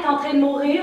est en train de mourir,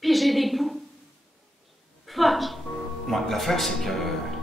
puis j'ai des poux. Fuck. Moi, l'affaire, c'est que.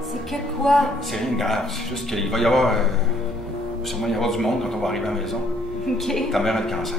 C'est que quoi? C'est rien de grave. C'est juste qu'il va y avoir. euh, sûrement y avoir du monde quand on va arriver à la maison. OK. Ta mère a le cancer.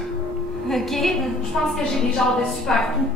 OK. Je pense que j'ai des genres de super coups.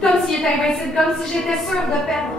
Comme s'il était invincible, comme si j'étais sûre de perdre.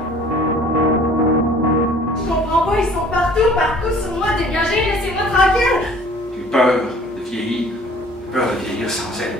Je comprends pas, ils sont partout, partout sur moi, dégagez, laissez-moi tranquille! J'ai peur de vieillir. J'ai peur de vieillir sans elle.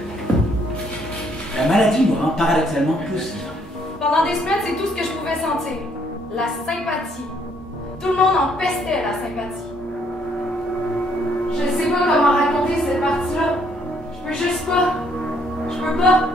La maladie nous rend paradoxalement plus vivants. Pendant des semaines, c'est tout ce que je pouvais sentir. La sympathie. Tout le monde en pestait, la sympathie. Je sais pas comment raconter cette partie-là. Je peux juste pas. Je peux pas.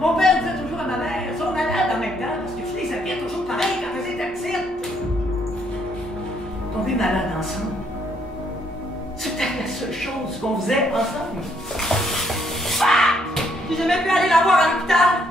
Mon père disait toujours à ma mère, sont malades en même temps, parce que tu les habillais toujours pareil quand elles étaient petites. Tomber malade ensemble. C'était la seule chose qu'on faisait ensemble. L'hôpital,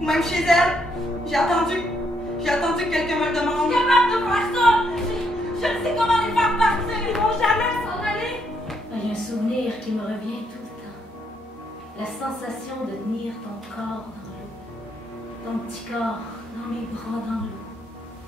ou même chez elle. J'ai attendu. J'ai attendu que quelqu'un me le demande. Je suis capable de faire ça! Je, je ne sais comment les faire partir, ils vont jamais s'en aller! J'ai un souvenir qui me revient tout le temps. La sensation de tenir ton corps dans l'eau. Ton petit corps dans mes bras dans l'eau.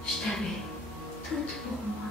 Je t'avais toute pour moi.